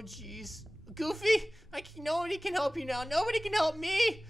Oh, jeez. Goofy, I can, nobody can help you now. Nobody can help me.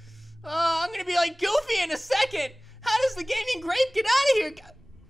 Uh, I'm gonna be like Goofy in a second. How does the gaming grape get out of here?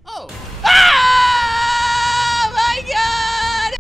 Oh. Ah! My God!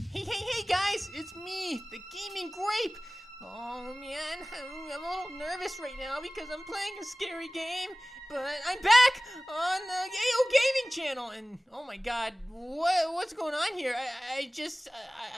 hey, hey, hey, guys! It's me, the gaming grape. Oh man, I'm a little nervous right now because I'm playing a scary game, but I'm back on the AO Gaming channel, and oh my god, what what's going on here? I, I just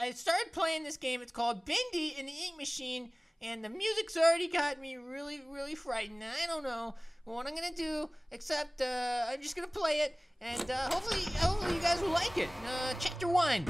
I, I started playing this game. It's called Bendy in the Ink Machine, and the music's already got me really really frightened. I don't know what I'm gonna do, except uh, I'm just gonna play it, and uh, hopefully hopefully you guys will like it. Uh, chapter one,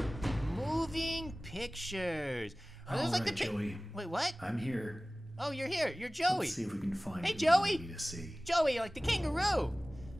moving pictures. Are those All like right, the Joey. Wait, what? I'm here. Oh, you're here. You're Joey. Let's see if we can find Hey, Joey. to see. Joey, like the kangaroo.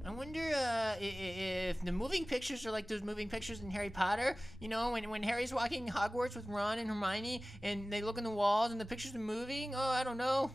I wonder uh, if the moving pictures are like those moving pictures in Harry Potter. You know, when, when Harry's walking Hogwarts with Ron and Hermione, and they look in the walls and the pictures are moving. Oh, I don't know.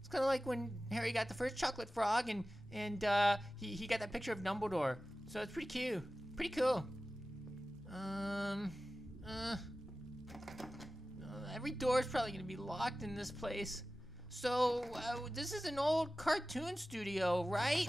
It's kind of like when Harry got the first chocolate frog, and and uh, he he got that picture of Dumbledore. So it's pretty cute. Pretty cool. Um. Uh. Every door is probably gonna be locked in this place. So, uh, this is an old cartoon studio, right?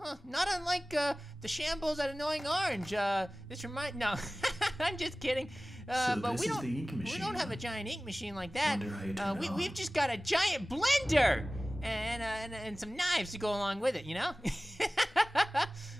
Huh, not unlike uh, the shambles at Annoying Orange. Uh, this remind no, I'm just kidding. Uh, So but this we is don't the ink we don't have a giant ink machine like that. Uh, we, we've just got a giant blender and uh, and, and some knives to go along with it. You know.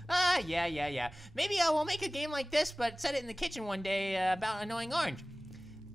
Ah, yeah, yeah, yeah. Maybe uh, we'll make a game like this, but set it in the kitchen one day uh, about Annoying Orange.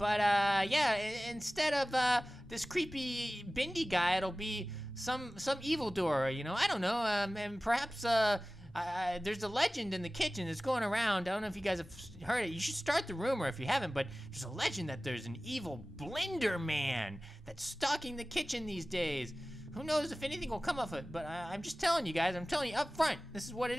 But uh, yeah, instead of uh, this creepy Bendy guy, it'll be some some evildoer. You know, I don't know. Um, and perhaps uh, I, I, there's a legend in the kitchen that's going around. I don't know if you guys have heard it. You should start the rumor if you haven't. But there's a legend that there's an evil Blender man that's stalking the kitchen these days. Who knows if anything will come of it? But I, I'm just telling you guys. I'm telling you up front. This is what it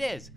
is.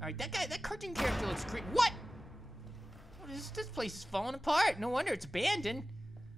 All right, that guy, that cartoon character looks creepy. What? What is this place is falling apart. No wonder it's abandoned.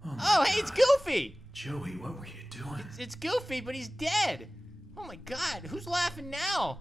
Oh, Oh, hey, it's Goofy. Joey, what were you doing? It's Goofy, but he's dead. Oh my God, who's laughing now?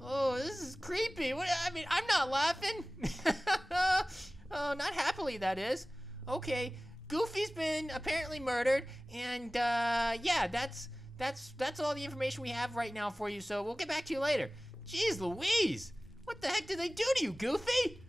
Oh, this is creepy. What? I mean, I'm not laughing. oh, not happily, that is. Okay, Goofy's been apparently murdered, and uh, yeah, that's that's that's all the information we have right now for you. So we'll get back to you later. Jeez, Louise, what the heck did they do to you, Goofy?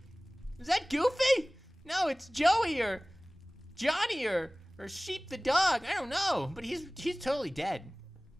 Is that Goofy? No, it's Joey or Johnny or or Sheep the dog. I don't know, but he's he's totally dead.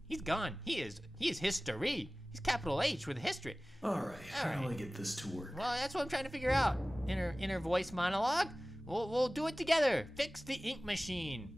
He's gone. He is he is history. He's capital H with history. All right, All how do. I get this to work? Well, that's what I'm trying to figure out. Inner inner voice monologue. We'll we'll do it together. Fix the ink machine.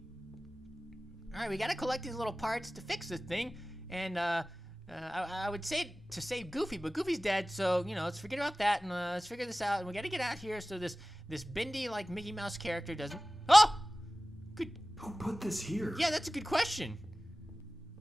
All right, we gotta collect these little parts to fix this thing, and uh, uh, I, I would say to save Goofy, but Goofy's dead, so you know let's forget about that and uh, let's figure this out. And we gotta get out here so this this bendy like Mickey Mouse character doesn't. Oh, good. Who put this here? Yeah, that's a good question.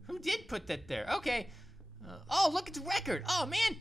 Who did put that there? Okay. Uh, oh, look, it's a record. Oh man,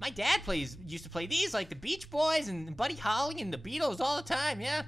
my dad plays used to play these like the Beach Boys and Buddy Holly and the Beatles all the time. Yeah,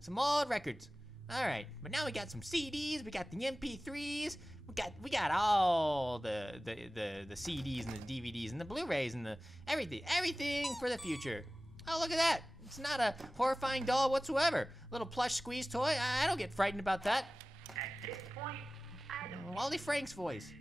some old records. All right, but now we got some CDs. We got the MP3s. We got we got all the the the, the CDs and the DVDs and the Blu-rays and the everything everything for the future. Oh, look at that. It's not a horrifying doll whatsoever. Little plush squeeze toy. I, I don't get frightened about that. at this point Wally Frank's voice.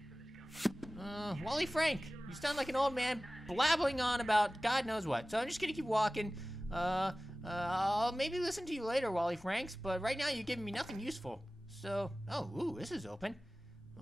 Uh, Wally Frank, you sound like an old man blabbling on about God knows what. So I'm just gonna keep walking. Uh, uh, I'll maybe listen to you later, Wally Franks, but right now you're giving me nothing useful. So, oh, ooh, this is open.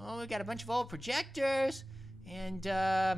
Oh, we got a bunch of old projectors, and uh,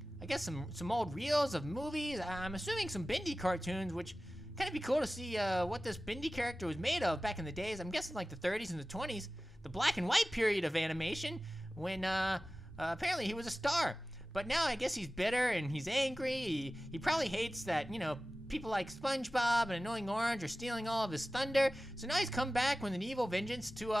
I guess some some old reels of movies. I'm assuming some Bendy cartoons, which kind of be cool to see uh, what this Bendy character was made of back in the days. I'm guessing like the 30s and the 20s, the black and white period of animation, when uh, uh, apparently he was a star. But now I guess he's bitter and he's angry. He, he probably hates that, you know, people like SpongeBob and Annoying Orange are stealing all of his thunder. So now he's come back with an evil vengeance to uh,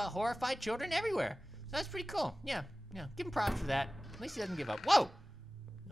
horrify children everywhere. So that's pretty cool. Yeah, yeah. Give him props for that. At least he doesn't give up. Whoa!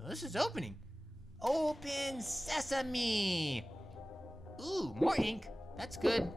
This is opening. Open sesame! Ooh, more ink. That's good.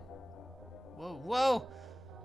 Whoa, whoa.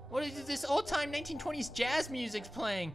What is this old time 1920s jazz music's playing?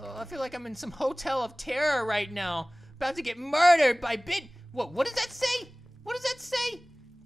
Oh, I feel like I'm in some hotel of terror right now. About to get murdered by bit. What, what does that say? What does that say?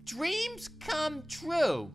dreams come true.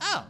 Oh,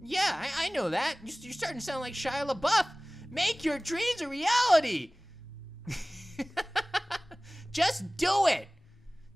yeah, I, I know that. You- You're starting to sound like Shia LaBeouf. Make your dreams a reality. Just do it.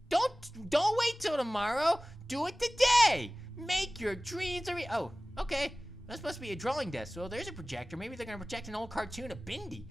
Don't don't wait till tomorrow. Do it today. Make your dreams a re- Oh, okay. This must be a drawing desk. So there's a projector. Maybe they're gonna project an old cartoon of Bendy.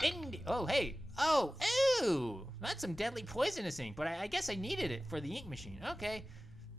Bendy. Oh, hey. Oh, ew. That's some deadly poisonous ink. But I, I guess I needed it for the ink machine. Okay.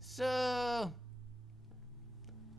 So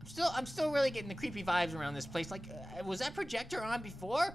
I'm still I'm still really getting the creepy vibes around this place. Like, uh, was that projector on before?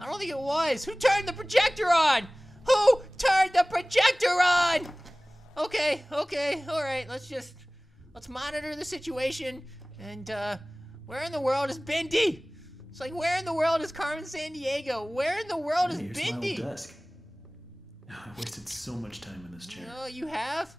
I don't think it was. Who turned the projector on? Who turned the projector on? Okay, okay, all right. Let's just let's monitor the situation. And uh, where in the world is Bendy? It's like where in the world is Carmen Sandiego? Where in the world is Hey, old Bendy? desk. I wasted so much time in this chair. Oh, you have?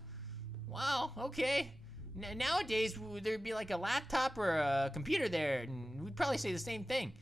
Wow. Okay. N- nowadays, there'd be like a laptop or a computer there, and we'd probably say the same thing.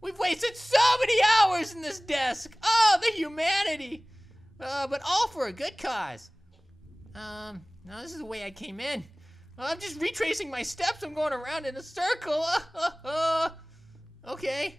We've wasted so many hours in this desk. Oh, the humanity. Uh, but all for a good cause. Um, now this is the way I came in. I'm just retracing my steps. I'm going around in a circle. okay.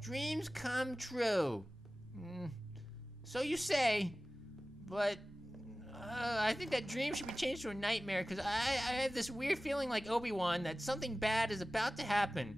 Dreams come true. Mm, so you say, but uh, I think that dream should be changed to a nightmare because I, I have this weird feeling like Obi-Wan that something bad is about to happen.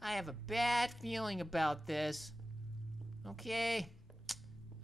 I have a bad feeling about this. Okay.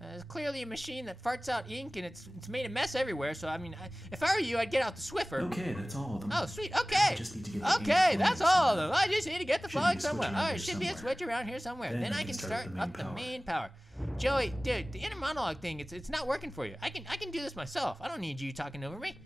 Uh, it's clearly a machine that farts out ink and it's it's made a mess everywhere. So I mean, I, if I were you, I'd get out the Swiffer. Okay, that's all of them. Oh, sweet. Okay. I just need to get the Okay, that's all of them. I just need to get the Should be flowing a switch somewhere. All right, should be a switch around here somewhere. Then, Then I can start start the up main the main power. Joey, dude, the inner monologue thing, it's it's not working for you. I can I can do this myself. I don't need you talking over me.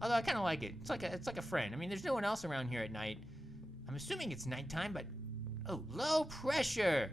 Although I kind of like it. It's like a it's like a friend. I mean, there's no one else around here at night. I'm assuming it's nighttime, but oh, low pressure.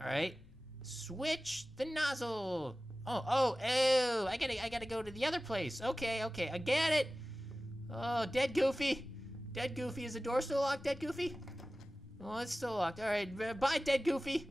All right, switch the nozzle. Oh, oh, oh! I gotta, I gotta go to the other place. Okay, okay, I get it. Oh, dead Goofy. Dead Goofy. Is the door still locked, Dead Goofy? Oh, it's still locked. All right, uh, bye, Dead Goofy.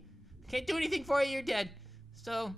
Can't do anything for you. You're dead. So,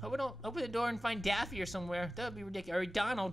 hope we don't open the door and find Daffy or somewhere. That would be ridiculous. Or Donald.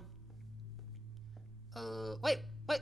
Uh, wait, wait.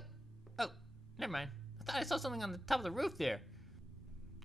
Oh, never mind. I thought I saw something on the top of the roof there.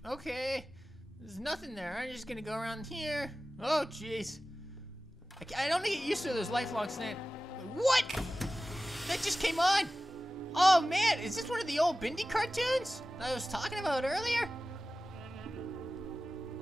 Okay, there's nothing there. I'm just gonna go around here. Oh, jeez. I, I don't get used to those lifelong snap. What? That just came on. Oh man, is this one of the old Bendy cartoons that I was talking about earlier?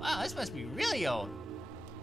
Wow, this must be really old.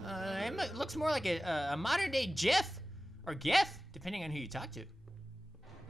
Uh, it looks more like a, a, a modern day GIF or GIF, depending on who you talk to.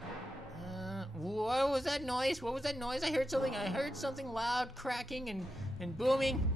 Uh, what was that noise? What was that noise? I heard something. I heard something loud, cracking and and booming.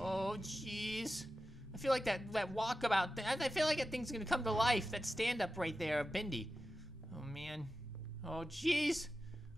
Oh, jeez. I feel like that that walkabout. Th- I feel like that thing's gonna come to life. That stand up right there Bendy. Oh man. Oh jeez.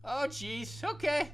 Oh jeez. Okay.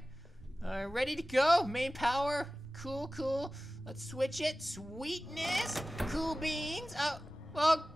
Uh, ready to go. Main power. Cool, cool. Let's switch it. Sweetness. Cool beans. Oh, well.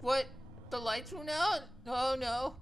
What? The lights went out? Oh no.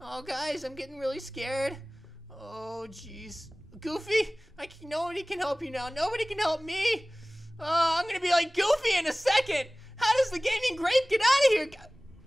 Oh guys, I'm getting really scared. Oh jeez. Goofy, can, nobody can help you now. Nobody can help me. Oh, I'm gonna be like Goofy in a second. How does the gaming grape get out of here?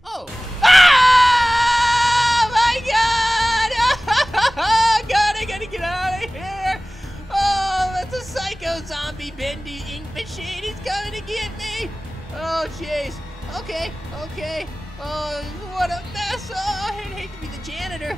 Oh. Ah! My God! God, I gotta get out of here. Oh, that's a psycho zombie bendy ink machine. He's coming to get me. Oh, jeez. Okay, okay. Oh, what a mess. Oh, I'd hate to be the janitor.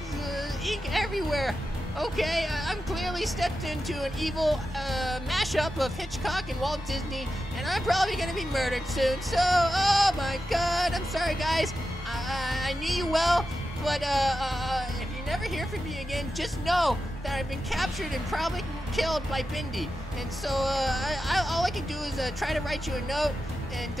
Uh, ink everywhere. Okay, I- I'm clearly stepped into an evil uh, mashup of Hitchcock and Walt Disney, and I'm probably gonna be murdered soon. So, oh my God, I'm sorry, guys. I, I- knew you well, but uh, uh, if you never hear from me again, just know that I've been captured and probably killed by Bendy. And so, uh, I, all I can do is uh, try to write you a note. And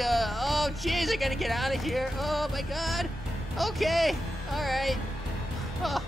uh, oh, jeez, I gotta get out of here. Oh my God. Okay, all right. Oh,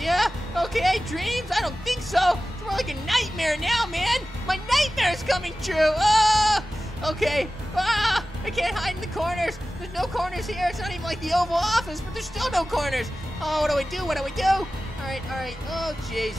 yeah? Okay, dreams? I don't think so. It's more like a nightmare now, man. My nightmare's coming true. Oh, okay. Ah, I can't hide in the corners. There's no corners here. It's not even like the Oval Office, but there's still no corners. Oh, what do I do? What do I do? All right, all right. Oh, jeez.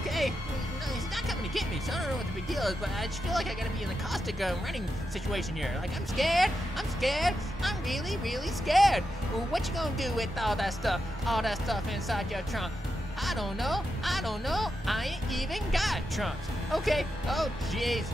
Okay. Uh, he's not coming to get me, so I don't know what the big deal is, but I just feel like I gotta be in the caustic uh, running situation here. Like, I'm scared, I'm scared, I'm really, really scared. What you gonna do with all that stuff, all that stuff inside your trunk? I don't know, I don't know, I ain't even got trunks. Okay, oh jeez.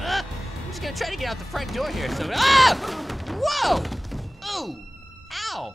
Uh, I'm just gonna try to get out the front door here, so, ah! Whoa! Ooh, ow,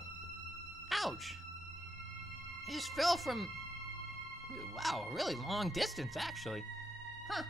ouch. I just fell from Wow, a really long distance, actually. Huh.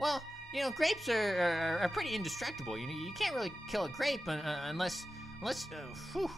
Well, you know, grapes are, are, are pretty indestructible. You you can't really kill a grape uh, unless, unless, uh, whew,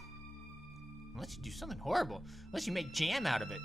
unless you do something horrible. Unless you make jam out of it.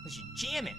Unless you jam it.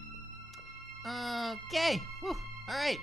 Okay. Whew. All right.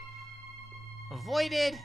Avoided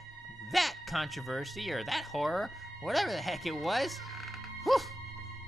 that controversy or that horror, whatever the heck it was. Whew.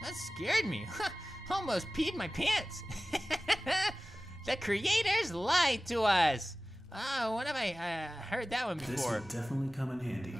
That scared me. Almost peed my pants. the creators lied to us. Oh, what have I uh, heard that one before? This will definitely come in handy.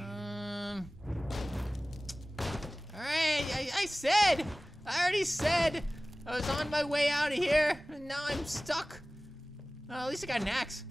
I, I said, I already said, I was on my way out of here, and now I'm stuck. at least I got an axe.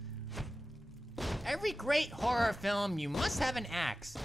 Every great horror film, you must have an axe.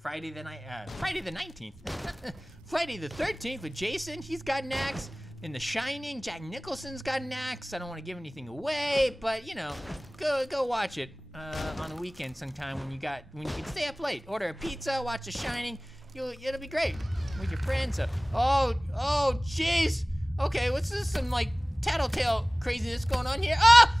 Friday the night, uh, Friday the 19th. Friday the 13th with Jason, he's got an axe. In The Shining, Jack Nicholson's got an axe. I don't want to give anything away, but you know, go go watch it uh, on the weekend sometime when you got when you can stay up late. Order a pizza, watch The Shining. You'll, it'll be great with your friends. Uh, oh oh jeez. Okay, what's this? Some like tattletale craziness going on here? Ah!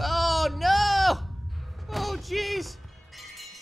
Oh no! Oh jeez.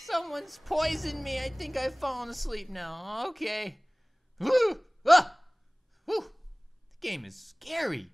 Someone's poisoned me. I think I've fallen asleep now. Okay. Woo! Ah! Woo! The game is scary.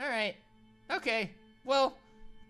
All right. Okay. Well,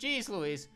jeez, Louise.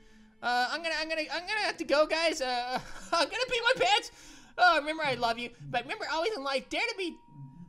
Uh, I'm gonna, I'm gonna, I'm gonna have to go, guys. Uh, I'm gonna pee my pants. Oh, remember I love you, but remember always in life, dare to be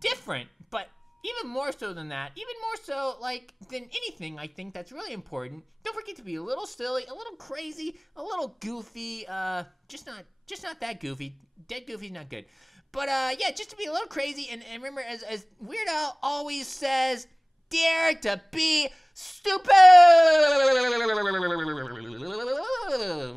different. But even more so than that, even more so like than anything, I think that's really important. Don't forget to be a little silly, a little crazy, a little goofy. Uh, just not, just not that goofy. Dead goofy's not good. But uh, yeah, just to be a little crazy, and, and remember, as, as Weird Al always says, dare to be stupid!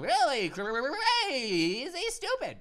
Really crazy stupid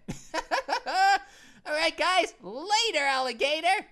right, guys. Later, alligator.